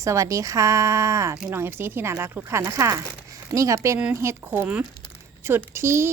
สวัสดีค่ะ พี่น้อง FC ที่น่ารักทุกท่านนะคะ นี่ก็เป็นเห็ดขมชุดที่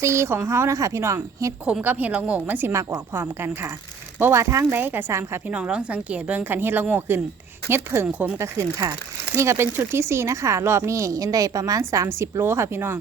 ซีของเฮานะคะ พี่น้องเห็ดขมกับเห็ดละโงกมันสิมักออกพร้อมกันค่ะบ่ว่าทางใดก็ตามค่ะ พี่น้องลองสังเกตเบิ่งคันเห็ดละโงกขึ้นเห็ดเผิงขมก็ขึ้นค่ะ นี่ก็เป็นชุดที่ซีนะคะรอบนี้เย็นได้ประมาณ 30 โลค่ะ พี่น้อง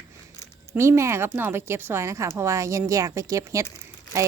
มีแม่กับน้องไปเก็บซอยนะคะ เพราะว่าเย็นแยกไปเก็บเห็ดไอ้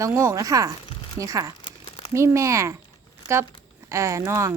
ละโงกนะคะนี่ค่ะ มีแม่กับ น้อง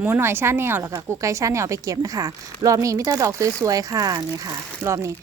หมูหน่อยชาแนลแล้วก็กูไก่ชาแนลไปเก็บนะคะ รอบนี้มิต่ดอกสวยๆค่ะนี่ค่ะ รอบนี้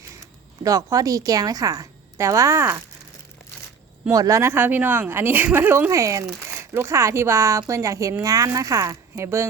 ดอกพอดีแกงเลยค่ะ แต่ว่าหมดแล้วนะคะพี่น้อง อันนี้มันลงแหนลูกค้าที่ว่าเพื่อนอยากเห็นงานนะคะให้เบิง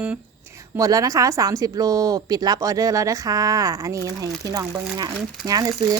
หมดแล้วนะคะ 30 โล ปิดรับออเดอร์แล้วนะคะ อันนี้ให้พี่น้องเบิ้งงานงานจะซื้อ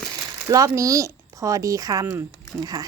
รอบนี้พอดีคำนี่ค่ะ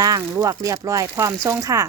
ล่างลวกเรียบร้อย พร้อมส่งค่ะ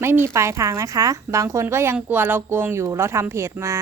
ไม่มีปลายทางนะคะ บางคนก็ยังกลัวเราโกงอยู่ เราทำเพจมา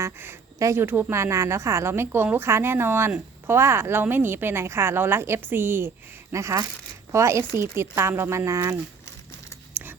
ได้ YouTube มานานแล้วค่ะ เราไม่โกงลูกค้าแน่นอน เพราะว่าเราไม่หนีไปไหนค่ะ เรารัก FC นะคะ เพราะว่า FC ติดตามเรามานาน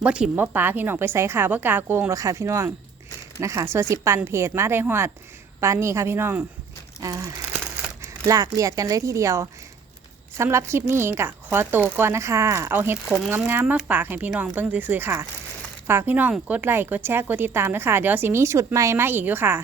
บ่ถิ่มบ่ป้าพี่น้องไปใส่ค่ะบ่กาโกงหรอกค่ะพี่น้องนะคะส่วนสิปันเพจมาได้ฮอดปานนี้ค่ะพี่น้องหลากเลียดกันเลยทีเดียวสำหรับคลิปนี้กะขอโตวก่อนนะคะ เอาเห็ดขมงามๆมาฝากให้พี่น้องเบิ่งซื่อค่ะ ฝากพี่น้องกดไลค์กดแชร์กดติดตามนะคะเดี๋ยวสิมีชุดใหม่มาอีกอยู่ค่ะ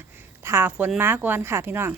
ถ่าฝนมาก่อนค่ะพี่น้อง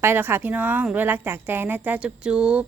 ไปแล้วค่ะพี่น้องด้วยรักจากใจนะจ๊ะจุ๊บ